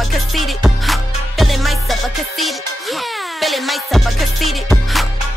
a conceited. Feeling myself a conceited. Feeling myself a conceited.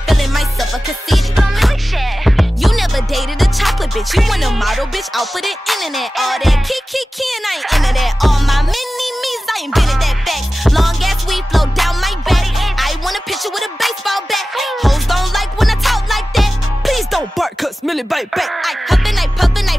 Feeling myself a conceited. Feeling myself a conceited. You never dated a chocolate bitch. You want a model bitch out for the internet. All that kick, kick, and I ain't into that. All my mini me's, I invented that fact. Long ass weed flow down my back. I want a picture with a baseball bat. Hoes don't like when I talk like that. Please don't bark, cause Milli bite back. I huffin', I puffin', I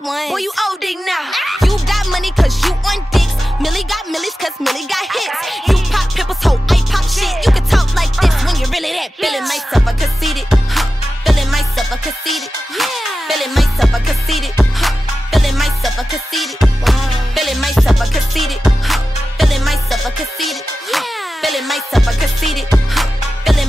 ones. Boy, you OD now. Ah. You got money cause you want dicks. Milli got millies cause Milli got hits. Got you pop pimples, hoe. I pop shit. You can talk like this uh. when you're really that. Yeah. Feeling myself, I conceited. Huh. Feeling myself, I conceited. Yeah. Feeling myself, I conceited. Huh. Feeling myself, I conceited. Wow. Feeling myself, I conceited. Huh. Feeling myself, I conceited. Yeah. Feeling myself, I conceited. Huh. Feeling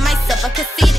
myself, I conceited.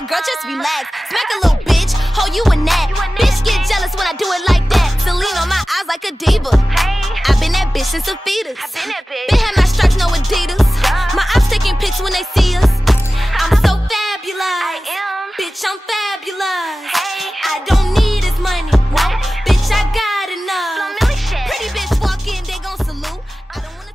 How a hoe feel, girl, just relax. Smack a little bitch, hold you a nat. Bitch get jealous when I do it like that. Celine on my eyes like a diva. i been that bitch since a fetus. I been that bitch.